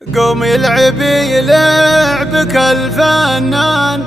قوم يلعبي لعبك الفنان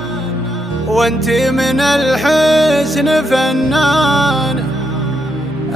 وانتي من الحسن فنان.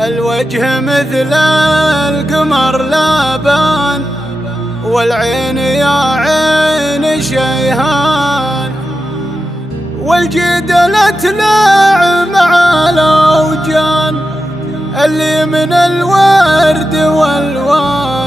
الوجه مثل القمر لابان والعين يا عين شيهان. والجدل تلاع مع الأوجان اللي من الورد والوانه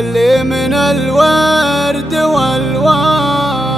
اللي من الورد والوانه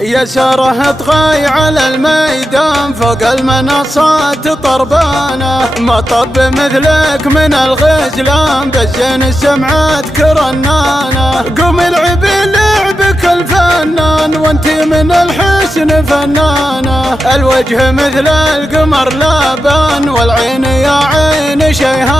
يساره طغي على الميدان فوق المنصات طربانة. مطب مثلك من الغزلان بالزين سمعت كرنانه قوم العب لعبك الفنان وانتي من الحسن فنانه الوجه مثل القمر لابان والعين يا عين شيهانه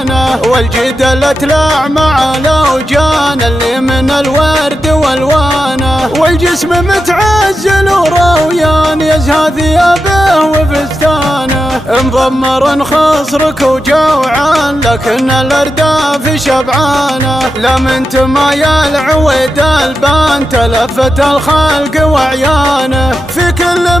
والجدل تلاع مع الاوجان اللي من الورد والوانه والجسم متعزل ورويان يزهى ثيابه وفستانه. مضمر خصرك وجوعان لكن الأرداف شبعانه لمنت ما العويد البان تلفت الخلق وعيانه في كل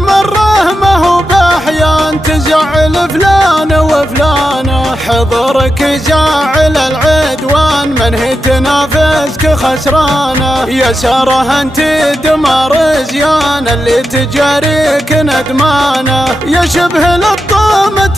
مرة ما هو بأحيان تزعل فلان وفلانه حضرك زاعل العدوان من هي تنافسك خسرانه يا ساره أنت دمار زيان اللي تجاريك ندمانه يا شبه لطامة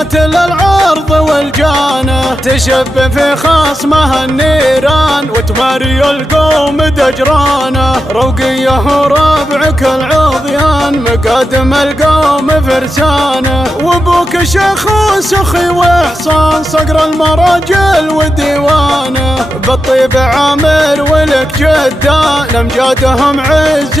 العتبان لجات للعرض والجانة. تشب في خصمها النيران وتماري القوم دجرانة. روقيه ربعك العضيان مقادم القوم فرسانة. وأبوك شيخ وسخي وحصان صقر المراجل وديوانة. بالطيب عامر ولك جدان امجادهم عز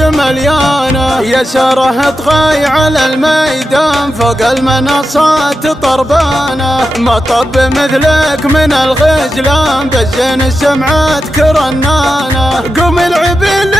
مليانه يساره طغي على الميدان فوق المنصات طربانه مطب مثلك من الغزلان بالزين سمعت كرنانه قوم العب لعبك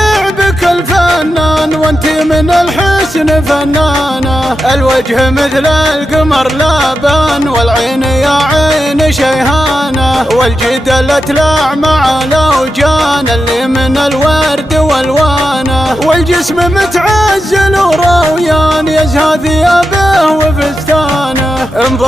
الفنان وانتي من الحسن فنانة. الوجه مثل القمر لابان والعين يا عين شيهانة. والجدل تلاع مع الاوجان اللي من الورد والوانة. والجسم متعزل ورويان يزهى ثيابه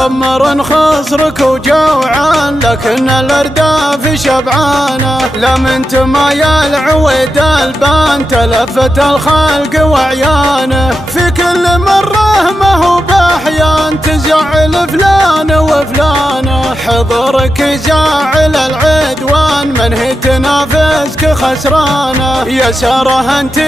مضمر خصرك وجوعان لكن الأرداف شبعانة. لمنت ما العويد البان تلفت الخلق وعيانة. في كل مرة ما هو بأحيان تزعل فلان وفلانة. حضرك زاعل العدوان من هي تنافسك خسرانة. يا سارة أنت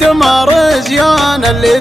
دمار زيان اللي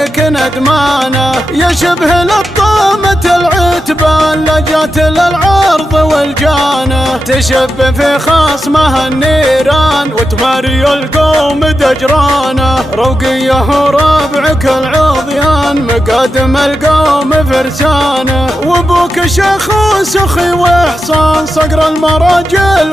تجاريك ندمانة. يا شبه لطامة العتبان لجات للعرض والجانة. تشب في خصمها النيران وتماري القوم دجرانة. روقيه ربعك العضيان مقادم القوم فرسانة. وأبوك شيخ وسخي وحصان صقر المراجل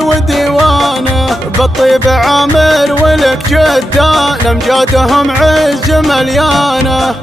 وديوانة. بالطيب عامر ولك جدان امجادهم عز مليانة.